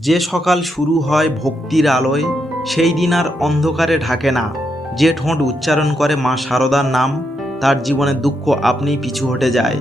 যে সকাল শুরু হয় ভক্তির আলোয়, সেই দিন আর অন্ধকারে ঢাকে না। যে ঠোঁট উচ্চারণ করে মা শারদার নাম, তার জীবনের দুঃখ আপনিই পিছু হটে যায়।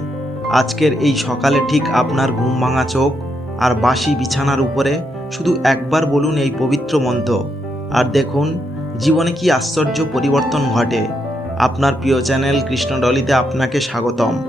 আজকের এই সকালে ঠিক আপনার ঘুম ভাঙা চোখ আর বাসি বিছানার উপরে শুধু একবার বলুন এই পবিত্র মন্ত্র। আর দেখুন, জীবনে কি আশ্চর্য পরিবর্তন ঘটে। আপনার প্রিয় চ্যানেল কৃষ্ণডলিতে আপনাকে স্বাগতম।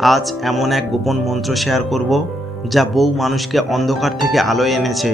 আজ এমন এক গোপন মন্ত্র শেয়ার করব যা বউ মানুষকে অন্ধকার থেকে আলোয় এনেছে।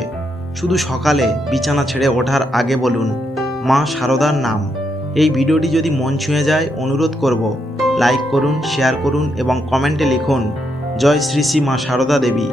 শুধু সকালে বিছানা ছেড়ে ওঠার আগে বলুন, মা সারদার নাম। এই ভিডিওটি যদি মন ছুঁয়ে যায়, অনুরোধ করব, লাইক করুন, শেয়ার করুন এবং কমেন্টে লিখুন, জয় শ্রী শ্রী মা সারদা দেবী।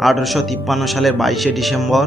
আঠারোশো তিপ্পান্ন সালের বাইশে ডিসেম্বর,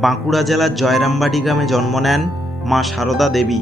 বাঁকুড়া জেলার জয়রামবাটি গ্রামে জন্ম নেন মা সারদা দেবী।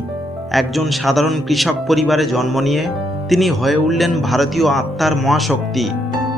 একজন সাধারণ কৃষক পরিবারে জন্ম নিয়ে তিনি হয়ে উঠলেন ভারতীয় আত্মার মহাশক্তি।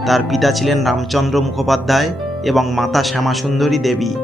তার পিতা ছিলেন রামচন্দ্র মুখোপাধ্যায় এবং মাতা শ্যামাসুন্দরী দেবী।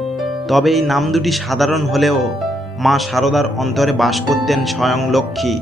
তবে এই নাম দুটি সাধারণ হলেও মা শারদার অন্তরে বাস করতেন স্বয়ং লক্ষ্মী।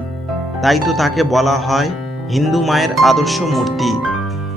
তাই তো তাকে বলা হয় হিন্দু মায়ের আদর্শ মূর্তি।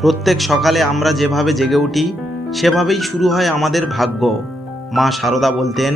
প্রত্যেক সকালে আমরা যেভাবে জেগে উঠি, সেভাবেই শুরু হয় আমাদের ভাগ্য। মা শারদা বলতেন,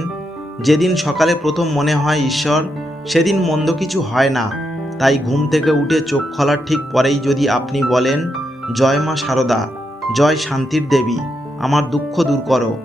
যেদিন সকালে প্রথম মনে হয় ঈশ্বর, সেদিন মন্দ কিছু হয় না। তাই ঘুম থেকে উঠে চোখ খোলার ঠিক পরেই যদি আপনি বলেন জয় মা শারদা জয় শান্তির দেবী, আমার দুঃখ দূর করো।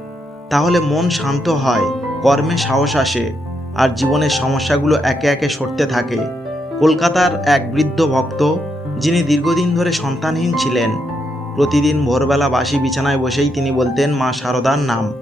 তাহলে মন শান্ত হয়, কর্মে সাহস আসে, আর জীবনের সমস্যাগুলো একে একে সরতে থাকে। কলকাতার এক বৃদ্ধ ভক্ত, যিনি দীর্ঘদিন ধরে সন্তানহীন ছিলেন, প্রতিদিন ভোরবেলা বাসি বিছানায় বসেই তিনি বলতেন, মা শারদার নাম।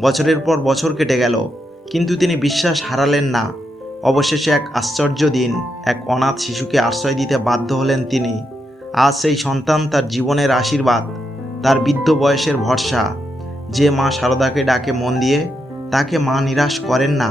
বছরের পর বছর কেটে গেল, কিন্তু তিনি বিশ্বাস হারালেন না। অবশেষে এক আশ্চর্য দিন, এক অনাথ শিশুকে আশ্রয় দিতে বাধ্য হলেন তিনি। আজ সেই সন্তান তার জীবনের আশীর্বাদ, তার বৃদ্ধ বয়সের ভরসা। যে মা শারদাকে ডাকে মন দিয়ে, তাকে মা নিরাশ করেন না।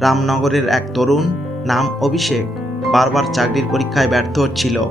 রামনগরের এক তরুণ নাম অভিষেক বারবার চাকরির পরীক্ষায় ব্যর্থ হচ্ছিল।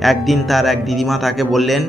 একদিন তার এক দিদিমা তাকে বললেন,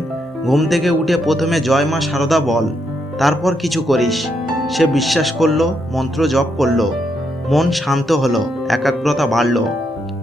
ঘুম থেকে উঠে প্রথমে জয় মা শারদা বল, তারপর কিছু করিস। সে বিশ্বাস করল, মন্ত্র জপ করল। মন শান্ত হলো, একাগ্রতা বাড়ল।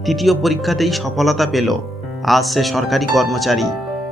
তৃতীয় পরীক্ষাতেই সফলতা পেল। আজ সে সরকারি কর্মচারী।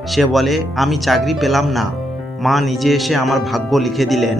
সে বলে, আমি চাকরি পেলাম না। মা নিজে এসে আমার ভাগ্য লিখে দিলেন।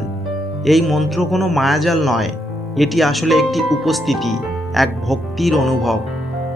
এই মন্ত্র কোনো মায়াজাল নয়। এটি আসলে একটি উপস্থিতি, এক ভক্তির অনুভব।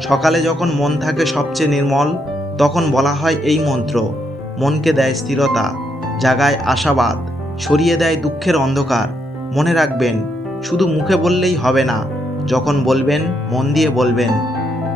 সকালে যখন মন থাকে সবচেয়ে নির্মল, তখন বলা হয় এই মন্ত্র, মনকে দেয় স্থিরতা, জাগায় আশাবাদ, সরিয়ে দেয় দুঃখের অন্ধকার। মনে রাখবেন, শুধু মুখে বললেই হবে না, যখন বলবেন, মন দিয়ে বলবেন।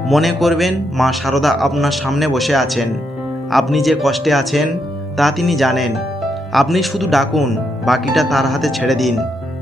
মনে করবেন মা শারদা আপনার সামনে বসে আছেন। আপনি যে কষ্টে আছেন, তা তিনি জানেন। আপনি শুধু ডাকুন, বাকিটা তার হাতে ছেড়ে দিন।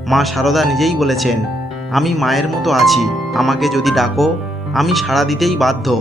মা শারদা নিজেই বলেছেন, আমি মায়ের মতো আছি, আমাকে যদি ডাকো, আমি সাড়া দিতেই বাধ্য।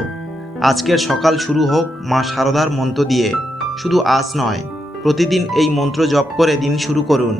আজকের সকাল শুরু হোক মা শারদার মন্ত্র দিয়ে। শুধু আজ নয়, প্রতিদিন এই মন্ত্র জপ করে দিন শুরু করুন।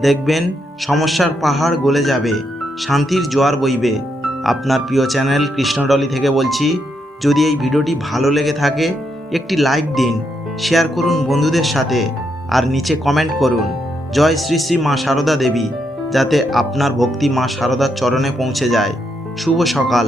দেখবেন সমস্যার পাহাড় গলে যাবে, শান্তির জোয়ার বইবে। আপনার প্রিয় চ্যানেল কৃষ্ণডলি থেকে বলছি, যদি এই ভিডিওটি ভালো লেগে থাকে, একটি লাইক দিন, শেয়ার করুন বন্ধুদের সাথে, আর নিচে কমেন্ট করুন, জয় শ্রী শ্রী মা শারদা দেবী, যাতে আপনার ভক্তি মা শারদার চরণে পৌঁছে যায়। শুভ সকাল,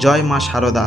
জয় মা শারদা